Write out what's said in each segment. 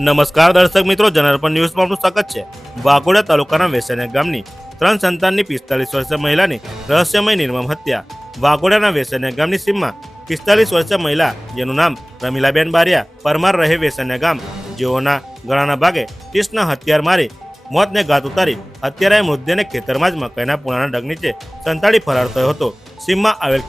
નમસ્કાર દર્શક મિત્રો, જનાર્પણ ન્યૂઝમાં આપનું સ્વાગત છે. વાઘોડા તાલુકાના વેસનિયા ગામની ત્રણ સંતાનની પિસ્તાલીસ વર્ષીય મહિલાની રહસ્યમય નિર્મમ હત્યા. વાઘોડાના વેસનિયા ગામની સીમમાં પિસ્તાલીસ વર્ષીય મહિલા, જેનું નામ રમીલાબેન બારિયા, પરમાર રહે વેસનિયા ગામ. જેઓના ગળાના ભાગે ત્રીસના હથિયાર મારી મોતને ઘાત ઉતારી હત્યારાએ મૃતદેહને ખેતરમાં જ મકાઈના પૂણાના ડગ નીચે સંતાડી ફરાર થયો હતો. સીમમાં આવેલ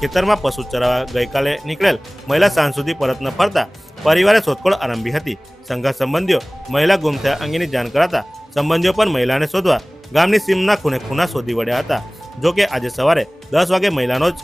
ખેતરમાં પશુ ચરાવવા ગઈકાલે નીકળેલ મહિલા સાંજ સુધી પરત ન ફરતા પરિવારે શોધખોળ આરંભી હતી. સંઘર્ષ સંબંધીઓ મહિલા ગુમ થયા અંગેની જાણ કરાતા સંબંધીઓ પણ મહિલાને શોધવા ગામની સીમના ખૂને ખૂના શોધી વળ્યા હતા. જો કે આજે સવારે દસ વાગે મહિલાનો જ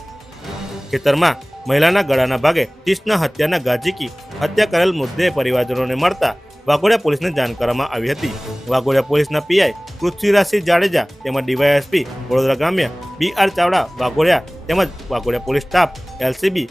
ખેતરમાં મહિલાના ગળાના ભાગે ત્રીસના હત્યાના ગાજીકી હત્યા કરેલ મુદ્દે પરિવારજનોને મળતા વાઘોડિયા પોલીસને જાણ કરવામાં આવી હતી. વાઘોડિયા પોલીસના પીઆઈ પૃથ્વીરાજસિંહ જાડેજા તેમજ ડીવાયએસપી વડોદરા ગ્રામ્ય બી આર ચાવડા, વાઘોડિયા તેમજ Waghodia police staff, LCB,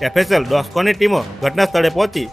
FSL, ડોસ્કોની ટીમો ઘટના સ્થળે પહોંચી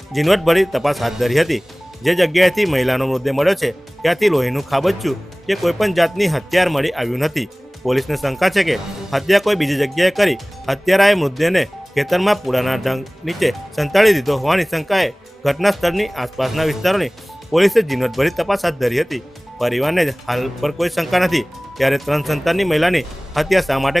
ઝીણવટભરી તપાસ હાથ ધરી હતી. જે જગ્યાએથી મહિલાનો મૃતદેહ મળ્યો છે, ત્યાંથી લોહીનું ખાબચ્યું કે કોઈપણ જાતની હથિયાર મળી આવ્યું નથી. પોલીસને શંકા છે કે હત્યા કોઈ બીજી જગ્યાએ કરી હત્યારાએ મૃતદેહને ખેતરમાં પૂળાના ઢંગ નીચે સંતાડી દીધો હોવાની શંકાએ ઘટના સ્થળની આસપાસના વિસ્તારોની પોલીસે ઝીણવટભરી તપાસ હાથ ધરી હતી. પરિવારને હાલ પર કોઈ શંકા નથી. ત્યારે ત્રણ સંતાનની મહિલાની હત્યા શા માટે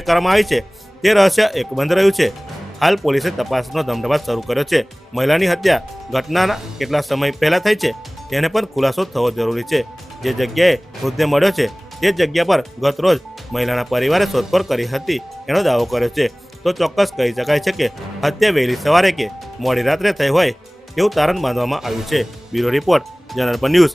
કરવામાં આવી છે? તે રહસ્ય એકબંધ રહ્યું છે. હાલ પોલીસે તપાસનો ધમધમાટ શરૂ કર્યો છે. મહિલાની હત્યા ઘટનાના કેટલા સમય પહેલા થઈ છે, તેને પણ ખુલાસો થવો જરૂરી છે. જે જગ્યાએ મૃતદેહ મળ્યો છે, તે જગ્યા પર ગત રોજ મહિલાના પરિવારે શોધખોળ કરી હતી. એનો દાવો કર્યો છે. તો ચોક્કસ કહી શકાય છે કે હત્યા વહેલી સવારે કે મોડી રાત્રે થઈ હોય તેવું તારણ બાંધવામાં આવ્યું છે. Bureau report general news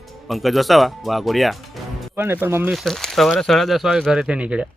Pankaj Vasava Waghodia. પણ પણ મમ્મી સવારે સાડા દસ વાગે ઘરેથી નીકળ્યા.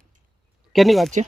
કેની વાત છે?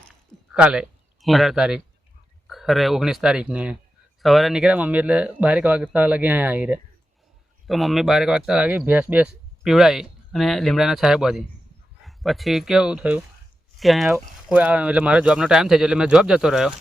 કાલે અઢાર તારીખ. ખરે ઓગણીસ તારીખને. સવારે નીકળ્યા મમ્મી એટલે બારેક વાગતા લાગી અહીંયા આવી રહ્યા. તો મમ્મી બારેક વાગતા લાગી ભેંસ ભેંસ પીવડાવી અને લીમડાના છાયા બાંધી. પછી કેવું થયું કે અહીંયા કોઈ આવે એટલે મારો જોબનો ટાઈમ થઈ ગયો એટલે મેં જોબ જતો રહ્યો.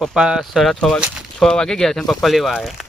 પપ્પા સાડા છ વાગે છ વાગે ગયા છે અને પપ્પા લેવા આવ્યા.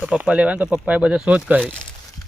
તો પપ્પા લેવાના, તો પપ્પાએ બધે શોધ કરી.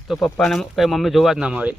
તો પપ્પાને કંઈ મમ્મી જોવા જ ના મળી.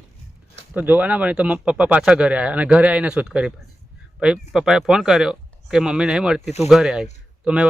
તો જોવા ના મળી તો પપ્પા પાછા ઘરે આવ્યા અને ઘરે આવીને શોધ કરી પાછી. પછી પપ્પાએ ફોન કર્યો કે મમ્મી નહીં મળતી, તું ઘરે આવી તો મેં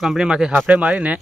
કંપનીમાંથી હાફડે મારીને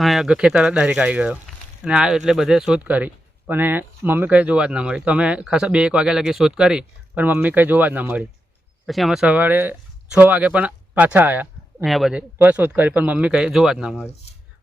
અહીંયા ખેતર ડાયરેક આવી ગયો. અને આ એટલે બધે શોધ કરી. પણ મમ્મી કંઈ જોવા જ ના મળી. તો અમે ખાસા બે એક વાગ્યા લગી શોધ કરી, પણ મમ્મી કંઈ જોવા જ ના મળી. પછી અમે સવારે છ વાગે પણ પાછા આવ્યા અહીંયા બધે. તોય શોધ કરી, પણ મમ્મી કંઈ જોવા જ ના મળી.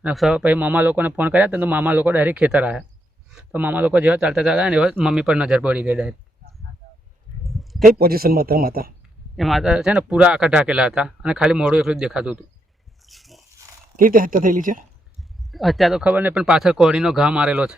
અને પછી મામા લોકોને ફોન કર્યા તો મામા લોકો ડાયરેક્ટ ખેતર આવ્યા તો મામા લોકો જેવા ચાલતા ચાલતા ને એવા મમ્મી પર નજર પડી ગઈ ડાયરેક્ટ કઈ પોઝિશનમાં હતા માતા? એ માતા છે ને પૂરા આખા ઢાકેલા હતા અને ખાલી મોઢું એટલું જ દેખાતું હતું. કેવી રીતે હત્યા થયેલી છે? અત્યારે તો ખબર નહીં પણ પાછળ કોળીનો ઘા મારેલો છે.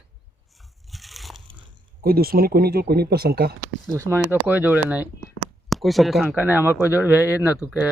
કોઈ દુશ્મની કોઈની જોડે કોઈની પર શંકા? દુશ્મની તો કોઈ જોડે નહીં. કોઈ કોઈ શંકા? શંકા નહીં અમારે કોઈ જોડે એ જ નહોતું કે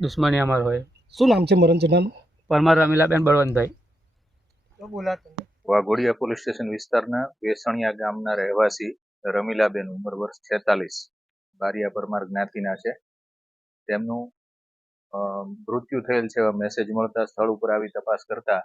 દુશ્મની અમાર હોય. શું નામ છે મરણ જનારનું પરમાર રમીલાબેન બળવંતભાઈ. વાઘોડિયા પોલીસ સ્ટેશન વિસ્તારના વેસણિયા ગામના રહેવાસી રમીલાબેન ઉંમર વર્ષ છેતાલીસ બારિયા પરમાર જ્ઞાતિના છે. તેમનું અ, મૃત્યુ થયેલ છે એવા મેસેજ મળતા સ્થળ ઉપર આવી તપાસ કરતા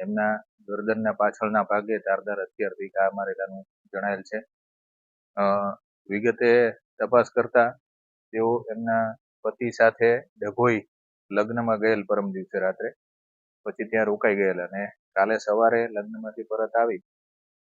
એમના ગરદનના પાછળના ભાગે ધારદાર હથિયારથી ઘા મારેલાનું જણાયેલ છે. અ, વિગતે તપાસ કરતા તેઓ એમના પતિ સાથે ડભોઈ લગ્નમાં ગયેલ પરમ દિવસે રાત્રે પછી ત્યાં રોકાઈ ગયેલા અને કાલે સવારે લગ્નમાંથી પરત આવી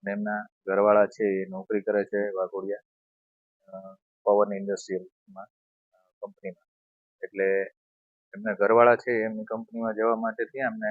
અને એમના ઘરવાળા છે એ નોકરી કરે છે વાઘોડિયા પવન ઇન્ડસ્ટ્રીયલમાં, કંપનીમાં. એટલે એમના ઘરવાળા છે એમની કંપનીમાં જવા માટે ત્યાં એમને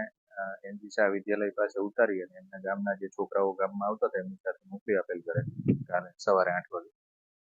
એનજી શાહ વિદ્યાલય પાસે ઉતારી અને એમના ગામના જે છોકરાઓ ગામમાં આવતા હતા એમની સાથે મોકલી આપેલ ઘરે કાલે સવારે આઠ વાગે.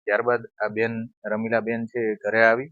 ત્યારબાદ આ બેન રમીલા બેન છે એ ઘરે આવી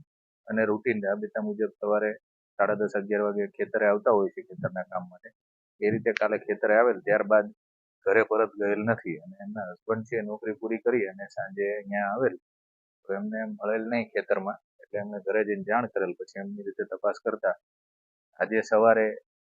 અને રૂટીન રાબેતા મુજબ સવારે સાડા દસ, અગિયાર વાગે ખેતરે આવતા હોય છે ખેતરના કામ માટે એ રીતે કાલે ખેતરે આવેલ ત્યારબાદ ઘરે પરત ગયેલ નથી અને એમના હસબન્ડ છે નોકરી પૂરી કરી અને સાંજે અહીંયા આવેલ. તો એમને મળેલ નહીં ખેતરમાં, એટલે એમને ઘરે જઈને જાણ કરેલ. પછી એમની રીતે તપાસ કરતા આજે સવારે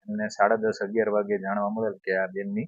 એમને સાડા દસ, અગિયાર વાગે જાણવા મળેલ કે આ બેનની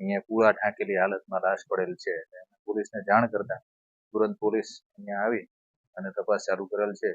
અહીંયા પૂળા ઢાંકેલી હાલતમાં લાશ પડેલ છે. પોલીસને જાણ કરતા તુરંત પોલીસ અહીંયા આવી અને તપાસ ચાલુ કરેલ છે.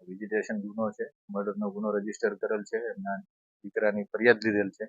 વિઝિટેશન ગુનો છે મર્ડરનો ગુનો રજિસ્ટર કરેલ છે એમના દીકરાની ફરિયાદ લીધેલ છે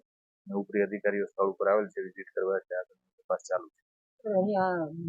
અને ઉપરી અધિકારીઓ સ્થળ ઉપર આવેલ છે વિઝિટ કરવા છે આગળ તપાસ ચાલુ છે.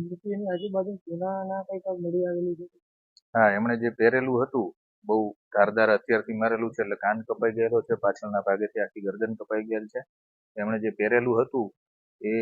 મૃત્યુની આજુબાજુ સોનાના કંઈક મળી આવેલી છે. હા એમણે જે પહેરેલું હતું બહુ ધારદાર હથિયારથી મારેલું છે એટલે કાન કપાઈ ગયેલો છે પાછળના ભાગેથી આખી ગરદન કપાઈ ગયેલ છે. એમણે જે પહેરેલું હતું એ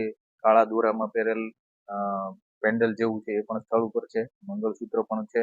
કાળા દોરામાં પહેરેલ પેન્ડલ જેવું છે એ પણ સ્થળ ઉપર છે મંગળસૂત્ર પણ છે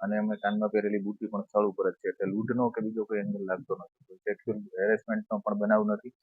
અને એમણે કાનમાં પહેરેલી બુટ્ટી પણ સ્થળ ઉપર જ છે. એટલે લૂંટનો કે બીજો કોઈ એંગલ લાગતો નથી. સેક્સ્યુઅલ હેરેસમેન્ટનો પણ બનાવ નથી.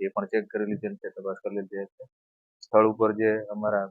એ પણ ચેક કરી લીધેલ છે તપાસ કરી લીધી છે સ્થળ ઉપર જે અમારા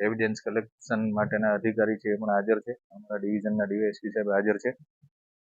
એવિડન્સ કલેક્શન માટેના અધિકારી છે એ પણ હાજર છે. અમારા ડિવિઝનના ડીવાયએસપી સાહેબ હાજર છે.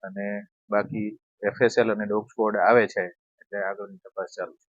અને બાકી એફએસએલ અને ડોગ સ્ક્વોડ આવે છે. એટલે આગળની તપાસ ચાલુ છે.